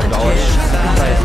five dollars.